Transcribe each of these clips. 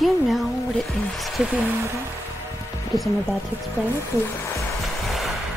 Do you know what it is to be immortal? Because I'm about to explain it to you.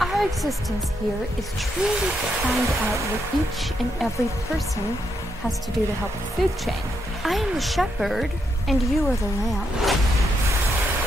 Our existence here is truly to find out what each and every person has to do to help the food chain. I am the shepherd, and you are the lamb.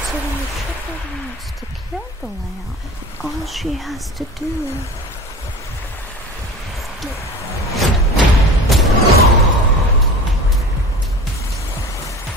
So when the shepherd wants to kill the lamb, all she has to do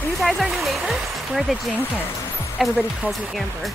You guys are new neighbors? We're the Jenkins. Everybody calls me Amber.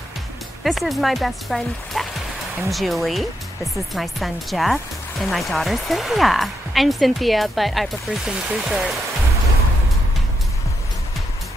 This is my best friend, Beth. I'm Julie. This is my son Jeff and my daughter Cynthia. I'm Cynthia, but I prefer Cyn for short.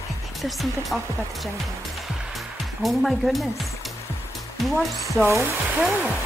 I think there's something off about the Jenkins. Oh my goodness. You are so paranoid.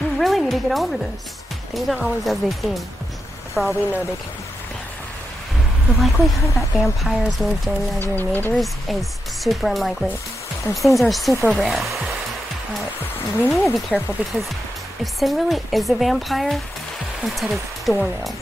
You really need to get over this. Things aren't always as they seem. For all we know, they can. The likelihood that vampires moved in as your neighbors is super unlikely. Those things are super rare. Uh, we need to be careful because if Sin really is a vampire, let's hit his doornails.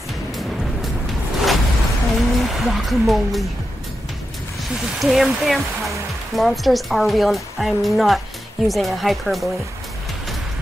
Oh, guacamole. She's a damn vampire. Monsters are real and I'm not using a hyperbole.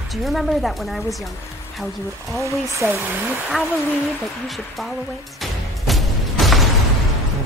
Do you remember that when I was young, how you would always say when you have a lead that you should follow it?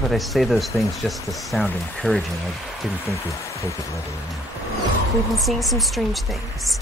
Yeah, but I say those things just to sound encouraging. I didn't think you'd take it literally. We've been seeing some strange things.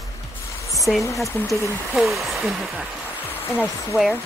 Sin has been digging holes in her backyard. And I swear,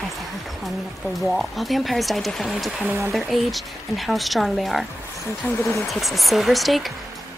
I saw her climbing up the wall. All vampires die differently depending on their age and how strong they are. Sometimes it even takes a silver stake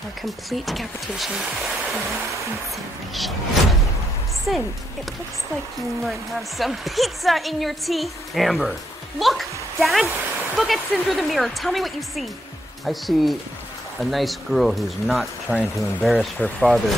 or complete decapitation or incineration. Sin, it looks like you might have some pizza in your teeth. Amber! Look, Dad, look at Sin through the mirror. Tell me what you see. I see a nice girl who's not trying to embarrass her father.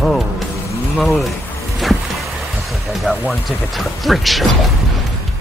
Holy moly. Looks like I got one ticket to the freak show.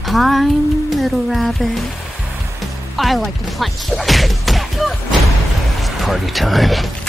I'm little rabbit. I like to punch. Party time. You are so dead. It's time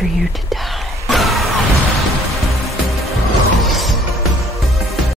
for you to